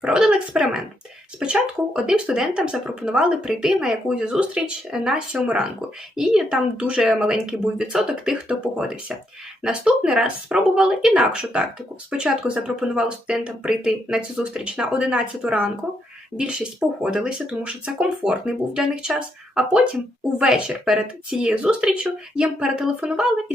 Проводили експеримент. Спочатку одним студентам запропонували прийти на якусь зустріч на сьому ранку, і там дуже маленький був відсоток тих, хто погодився. Наступний раз спробували інакшу тактику. Спочатку запропонували студентам прийти на цю зустріч на 11 ранку. Більшість погодилися, тому що це комфортний був для них час. А потім, увечір перед цією зустрічю, їм перетелефонували і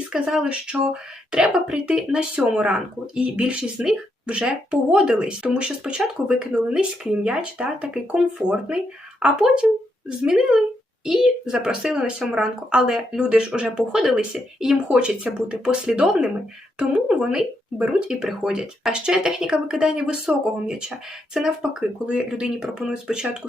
сказали, що треба прийти на сьому ранку. І більшість з них вже погодились, тому що спочатку викинули низький м'яч, та, такий комфортний, а потім змінили і запросили на сьому ранку. Але люди ж уже погодилися, і їм хочеться бути послідовними, тому вони беруть і приходять. А ще техніка викидання високого м'яча. Це навпаки, коли людині пропонують спочатку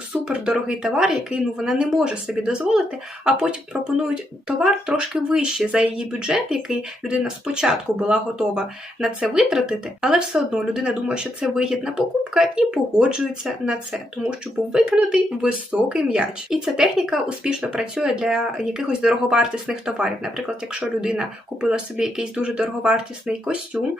супердорогий товар, який ну вона не може собі дозволити, а потім пропонують товар трошки вищий за її бюджет, який людина спочатку була готова на це витратити, але все одно людина думає, що це вигідна покупка і погоджується на це, тому що був викинутий високий м'яч. І ця техніка успішно працює для якихось дороговартісних товарів. Наприклад, якщо людина купила собі якийсь дуже дороговартісний костюм,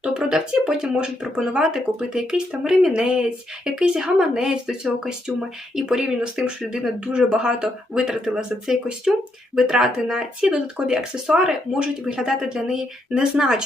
то продавці потім можуть пропонувати купити якийсь там ремінець, якийсь гаманець до цього костюма. І порівняно з тим, що людина дуже багато витратила за цей костюм, витрати на ці додаткові аксесуари можуть виглядати для неї незначимо.